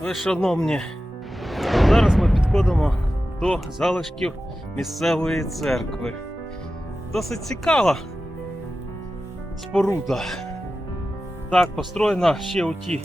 Ви шановні, зараз ми підходимо до залишків місцевої церкви. Досить цікава споруда. Так, построєна ще у ті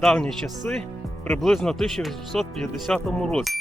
давні часи, приблизно 1850 році.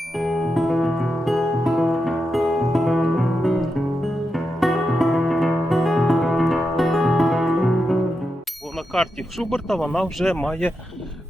Бо на карті Шуберта вона вже має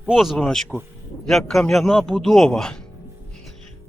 позначку як кам'яна будова.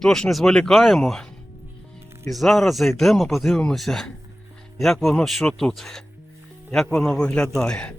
Тож не зволікаємо. І зараз зайдемо, подивимося, як воно що тут, як воно виглядає.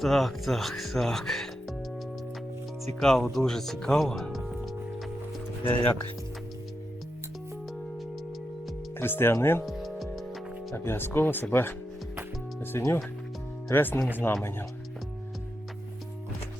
Так, так, так. Цікаво, дуже цікаво. Я як християнин обов'язково себе осіню хресним знаменем.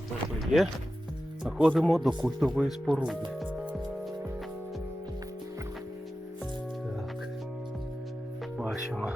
Тобто є, заходимо до культової споруди. Так, бачимо.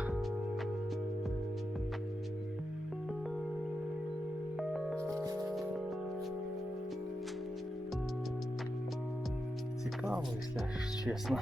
Цікаво, якщо чесно.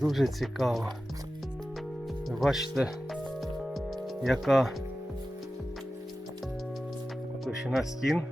Дуже цікаво. Ви бачите, яка товщина стін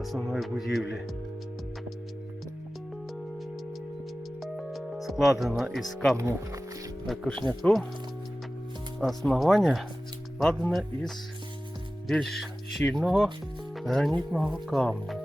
основної будівлі. Складена із камню кошняту, а основання складене із більш щільного гранітного камню.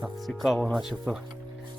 Так, цікаво, начебто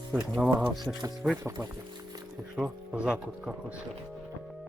хтось намагався щось викопати. І що по закутках ось.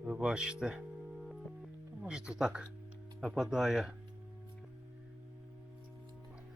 Ви бачите. Може тут так нападає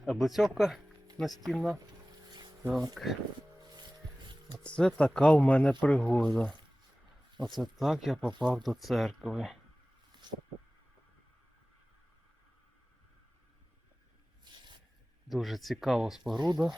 облицьовка настінна. Так. Оце така у мене пригода. Оце так я попав до церкви. Дуже цікава споруда.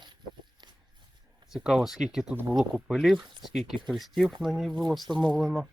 Цікаво, скільки тут було куполів, скільки хрестів на ній було встановлено.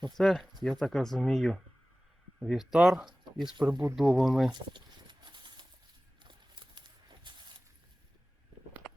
Оце, я так розумію, вівтар із прибудовами.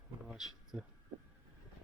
Бачите,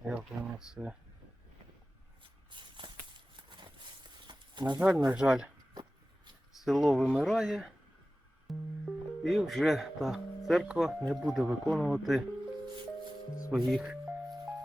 як воно все. На жаль, на жаль, село вимирає. І вже та церква не буде виконувати своїх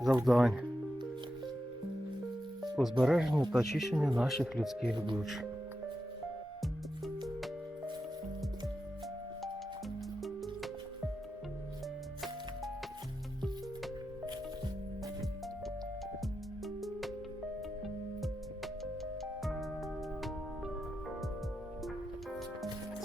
завдань по збереженню та очищенню наших людських душ.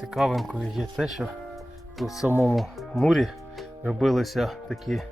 Цікавинкою є те, що тут в самому мурі робилися такі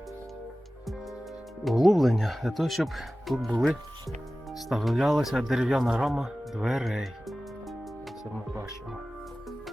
углублення для того, щоб тут були вставлялася дерев'яна рама дверей. Це ми бачимо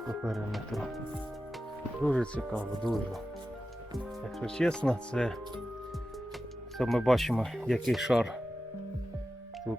по периметру. Дуже цікаво, дуже. Якщо чесно, це, це ми бачимо який шар тут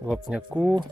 вапняку.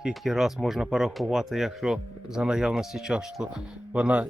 Скільки раз можна порахувати, якщо за наявності часу вона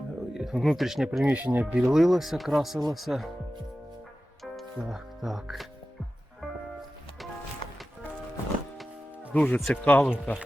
е, внутрішнє приміщення білилося, красилося. Так, так. Дуже цікавинка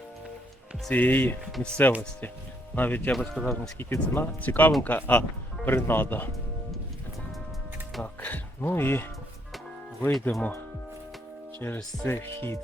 цієї місцевості. Навіть я би сказав, не скільки ціна, цікавинка, а принада. Так, ну і вийдемо через цей вхід.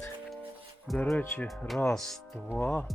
До речі, раз, два,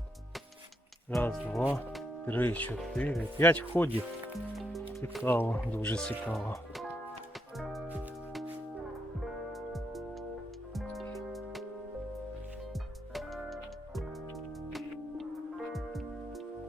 раз, два, три, чотири, п'ять входів. Цікаво, дуже цікаво.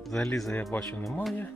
Заліза я бачу немає.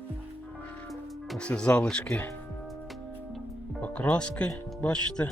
Ось залишки покраски, бачите?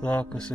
Так, ось.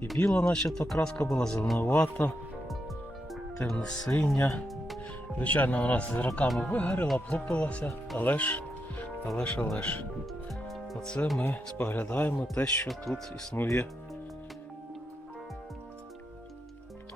І біла начебто краска була, зеленувата, темно-синя. Звичайно, вона з роками вигоріла, плупилася, але ж, але ж, але ж. Оце ми споглядаємо те, що тут існує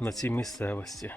на цій місцевості.